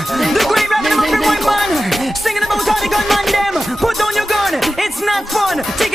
The great rapping about the white man. Singing about all the gunman them. Put down your gun, it's not fun. Taking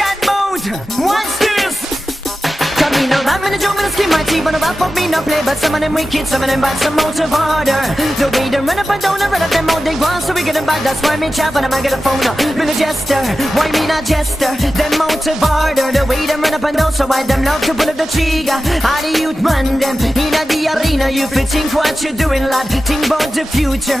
teeth, but I rap up me no play. But some of them wicked, some of them bad, some motive harder. The way they run up and down, I run up them all they want, so we get them bad. That's why me chap and I might get a phone up. Been a jester, why me not jester? Them motive harder. The way them run up and down, so why them love to pull up the trigger. How the youth man them in the arena? You fit think what you doing, lad? Think about the future.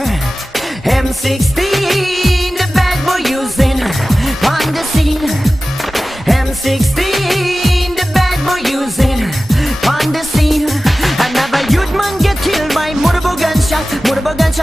M16, the bad boy using on the scene. M16,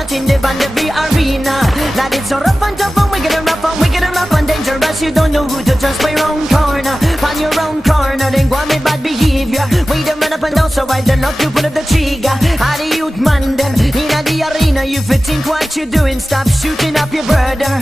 gunshot in the Van de V arena. That it's so rough and tough and wicked and rough and wicked and rough and dangerous. You don't know who to trust by your own corner, on your own corner. Then go on with bad behavior. Wait run up and down, so I don't know to pull up the trigger. How the youth man them in the arena. You think what you doing? Stop shooting up your brother.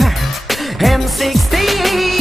M16,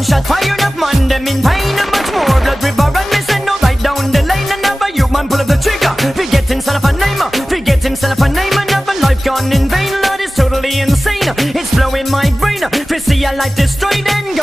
gunshot fire enough man them in pain and much more blood river and me say no right down the lane and never you man pull up the trigger. Forget himself a name, forget himself a name and never life gone in vain. Lord is totally insane. It's blowing my brain. For see a life destroyed and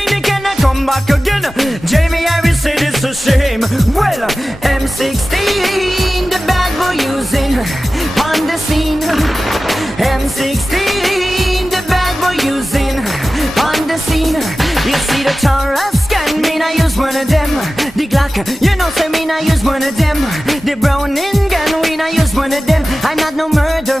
scan, me I use one of them. The Glock, you know, say me I use one of them. The Browning gun, we I use one of them. I'm not no murderer.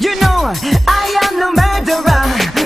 You know, I am no murderer.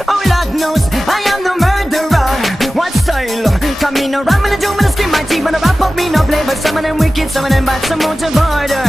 Oh, Lord knows, I am no murderer. What style? Come in around with the drum and skin my teeth, but I rap up me no play. But some of them wicked, some of them bad, some more to border.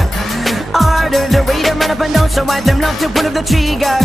Harder, the they run up and down, so I them love to pull up the trigger.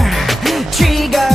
Trigger.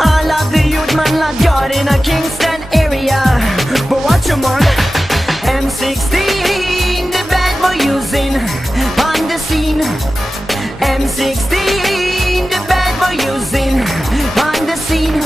All of the youth man, Lord God, in a Kingston M16, the bad boy using on the scene.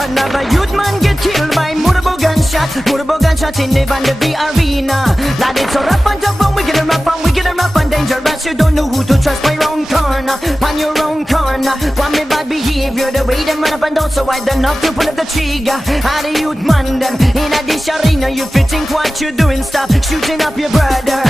Another youth man get killed by multiple gunshot, multiple gunshot in the Van de V arena. Lad, it's so rough and tough and wicked and rough and wicked and rough and dangerous. You don't know who to trust by your own corner, on your own corner. Want me bad behavior, the way them run up and down, so I don't know to pull up the trigger. How the youth man them in a this arena. You fit think what you doing? Stop shooting up your brother.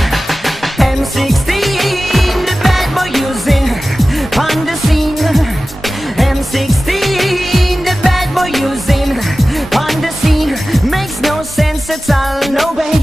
No way.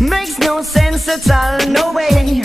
Makes no sense at all, no way.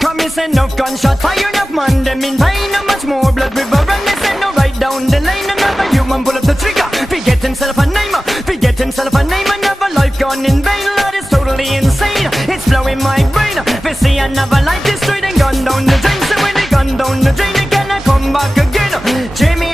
Come me send enough gunshot, fire enough man, them in pain, no much more blood river, and me send no right down the lane. Another human pull up the trigger, forget himself a name, forget himself a name, another life gone in vain. Lord is totally insane, it's blowing my brain. We see another life destroyed and gone down the drain. So when they gone down the drain, they cannot come back again. Jamie